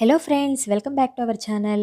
Hello friends welcome back to our channel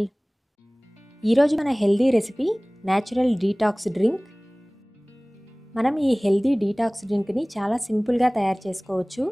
ఈరోజు మన healthy recipe natural detox drink మనం ఈ హెల్దీ డీటాక్స్ డ్రింక్ని చాలా సింపుల్గా తయారు చేసుకోవచ్చు.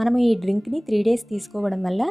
మనం ఈ డ్రింక్ని త్రీ డేస్ తీసుకోవడం వల్ల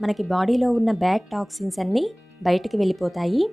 మనకి బాడీలో ఉన్న బ్యాడ్ టాక్సిన్స్ అన్నీ బయటకు వెళ్ళిపోతాయి.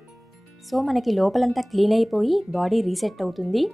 సో మనకి లోపలంతా క్లీన్ అయిపోయి బాడీ రీసెట్ అవుతుంది.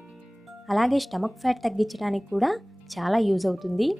అలాగే స్టమక్ ఫ్యాట్ తగ్గించడానికి కూడా చాలా యూజ్ అవుతుంది.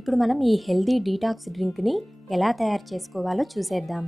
ఇప్పుడు మనం ఈ హెల్దీ డీటాక్స్ డ్రింక్ని ఎలా తయారు చేసుకోవాలో చూసేద్దాం.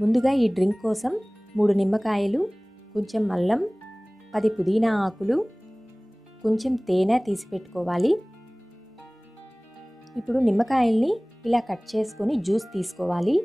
ముందుగా ఈ డ్రింక్ కోసం మూడు నిమ్మకాయలు కొంచెం అల్లం పది పుదీనా ఆకులు కొంచెం తేనె తీసి పెట్టుకోవాలి. ఇప్పుడు నిమ్మకాయల్ని ఇలా కట్ చేసుకొని జ్యూస్ తీసుకోవాలి.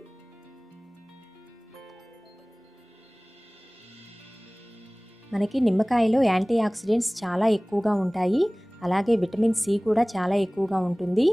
మనకి నిమ్మకాయలో యాంటీ ఆక్సిడెంట్స్ చాలా ఎక్కువగా ఉంటాయి. అలాగే విటమిన్ సి కూడా చాలా ఎక్కువగా ఉంటుంది.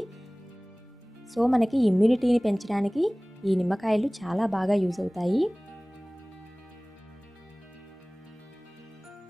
సో మనకి ఇమ్యూనిటీని పెంచడానికి ఈ నిమ్మకాయలు చాలా బాగా యూజ్ అవుతాయి.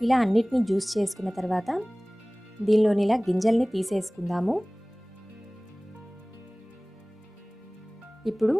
ఇలా అన్నిటినీ జ్యూస్ చేసుకున్న తర్వాత దీనిలోని ఇలా గింజల్ని తీసేసుకుందాము. ఇప్పుడు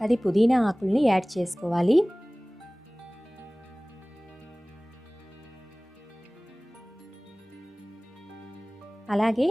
పది పుదీనా ఆకుల్ని యాడ్ చేసుకోవాలి. అలాగే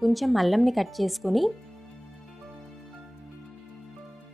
కొంచెం అల్లంని కట్ చేసుకొని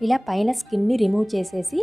ఇలా పైన స్కిన్ని రిమూవ్ చేసేసి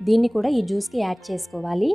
దీన్ని కూడా ఈ జ్యూస్కి యాడ్ చేసుకోవాలి.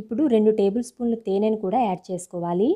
ఇప్పుడు రెండు టేబుల్ స్పూన్లు తేనెను కూడా యాడ్ చేసుకోవాలి.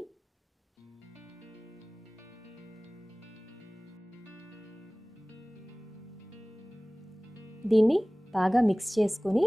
దీన్ని బాగా మిక్స్ చేసుకొని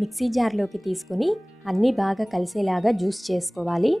మిక్సీ జార్లోకి తీసుకొని అన్నీ బాగా కలిసేలాగా జ్యూస్ చేసుకోవాలి.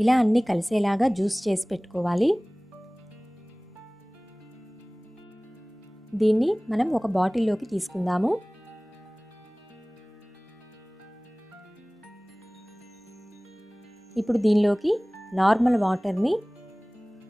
ఇలా అన్నీ కలిసేలాగా జ్యూస్ చేసి పెట్టుకోవాలి. దీన్ని మనం ఒక బాటిల్లోకి తీసుకుందాము. ఇప్పుడు దీనిలోకి నార్మల్ వాటర్ని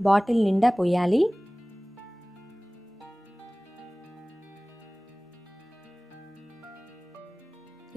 బాటిల్ నిండా పోయాలి.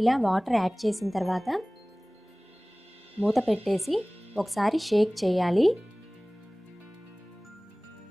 ఇలా వాటర్ యాడ్ చేసిన తర్వాత మూత పెట్టేసి ఒకసారి షేక్ చేయాలి.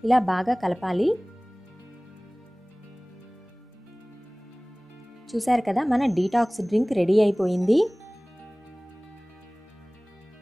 ఇలా బాగా కలపాలి. చూసారు కదా మన డీటాక్స్ డ్రింక్ రెడీ అయిపోయింది.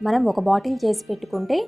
మనం ఒక బాటిల్ చేసి పెట్టుకుంటే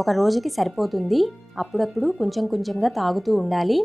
ఒక రోజుకి సరిపోతుంది. అప్పుడప్పుడు కొంచెం కొంచెంగా తాగుతూ ఉండాలి.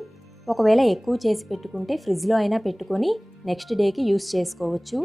ఒకవేళ ఎక్కువ చేసి పెట్టుకుంటే ఫ్రిడ్జ్లో అయినా పెట్టుకొని నెక్స్ట్ డేకి యూస్ చేసుకోవచ్చు.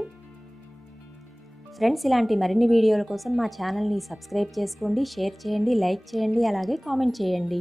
ఫ్రెండ్స్ ఇలాంటి మరిన్ని వీడియోల కోసం మా ఛానల్ని సబ్స్క్రైబ్ చేసుకోండి షేర్ చేయండి లైక్ చేయండి అలాగే కామెంట్ చేయండి.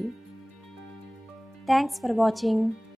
Thanks for watching.